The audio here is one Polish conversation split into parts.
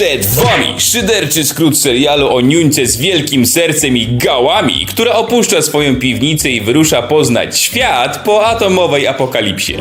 Przed wami szyderczy skrót serialu o niuńce z wielkim sercem i gałami, która opuszcza swoją piwnicę i wyrusza poznać świat po atomowej apokalipsie.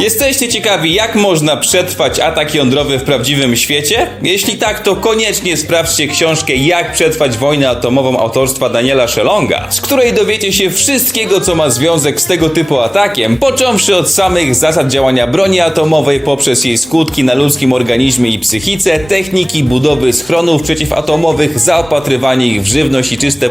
Jesteście ciekawi, jak można przetrwać atak jądrowy w prawdziwym świecie? Jeśli tak, to koniecznie sprawdźcie książkę Jak przetrwać wojnę atomową autorstwa Daniela Szelonga, z której dowiecie się wszystkiego, co ma związek z tego typu atakiem, począwszy od samych zasad działania broni atomowej, poprzez jej skutki na ludzkim organizmie i psychice, techniki budowy schronów przeciwatomowych, zaopatrywanie ich w żywność i czyste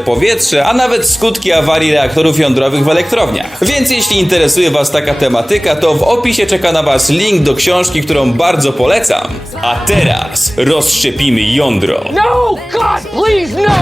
powietrze, a nawet skutki awarii reaktorów jądrowych w elektrowniach. Więc jeśli interesuje Was taka tematyka, to w opisie czeka na Was link do książki, którą bardzo polecam. A teraz rozszczepimy jądro. No! God, please, no!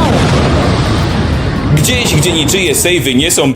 Gdzieś, gdzie niczyje sejwy nie są